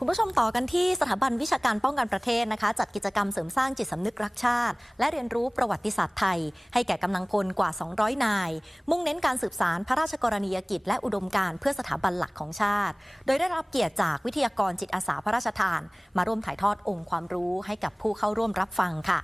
คุณผู้ชมต่อกันที่สถาบันวิชาการป้องกันประเทศนะคะ จัดกิจกรรมเสริมสร้างจิตสำนึกรักชาติ และเรียนรู้ประวัติศาสตร์ไทย ให้แก่กำลังพลกว่า 200 นาย มุ่งเน้นการสืบสารพระราชกรณียกิจ และอุดมการเพื่อสถาบันหลักของชาติ โดยได้รับเกียรติจากวิทยากรจิตอาสาพระราชทาน มาร่วมถ่ายทอดองค์ความรู้ให้กับผู้เข้าร่วมรับฟังค่ะ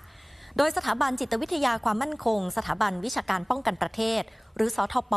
โดยสถาบันจิตวิทยาความมั่นคง สถาบันวิชาการป้องกันประเทศ หรือสทป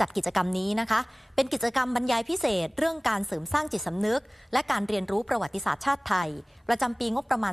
จัดกิจกรรมนี้นะคะ เป็นกิจกรรมบรรยายพิเศษ เรื่องการเสริมสร้างจิตสำนึก และการเรียนรู้ประวัติศาสตร์ชาติไทย ประจำปีงบประมาณ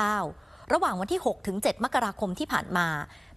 2569 ระหว่างวันที่ 6 ถึง 7 มกราคมที่ผ่านมา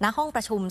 ณ ห้องประชุม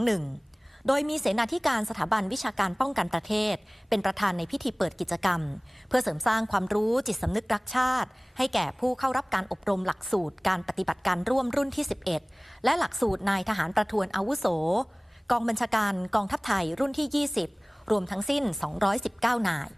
421 โดยมีเสนาธิการสถาบันวิชาการป้องกันประเทศ เป็นประธานในพิธีเปิดกิจกรรม เพื่อเสริมสร้างความรู้จิตสำนึกรักชาติ ให้แก่ผู้เข้ารับการอบรมหลักสูตรการปฏิบัติการร่วมรุ่นที่ 11 และหลักสูตรนายทหารประทวนอาวุโส กองบัญชาการกองทัพไทยรุ่นที่ 20 รวมทั้งสิ้น 219 นาย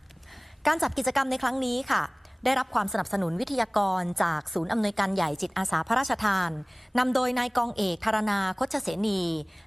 การจัดกิจกรรมในครั้งนี้ค่ะ ได้รับความสนับสนุนวิทยากรจากศูนย์อำนวยการใหญ่จิตอาสาพระราชทานนำโดยนายกองเอกธารณาคชเสนี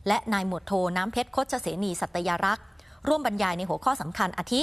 และนายหมวดโทน้ำเพชรคชเสนี สัตยารักษ์ร่วมบรรยายในหัวข้อสำคัญอาทิ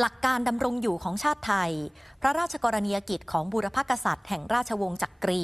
หลักการดำรงอยู่ของชาติไทย พระราชกรณียกิจของบูรพกษัตริย์แห่งราชวงศ์จักรี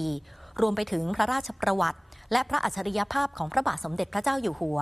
รวมไปถึงพระราชประวัติ และพระอัจฉริยภาพของพระบาทสมเด็จพระเจ้าอยู่หัว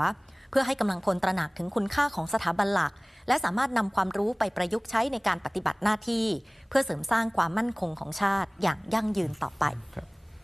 เพื่อให้กำลังพลตระหนักถึงคุณค่าของสถาบันหลัก และสามารถนำความรู้ไปประยุกต์ใช้ในการปฏิบัติหน้าที่ เพื่อเสริมสร้างความมั่นคงของชาติอย่างยั่งยืนต่อไป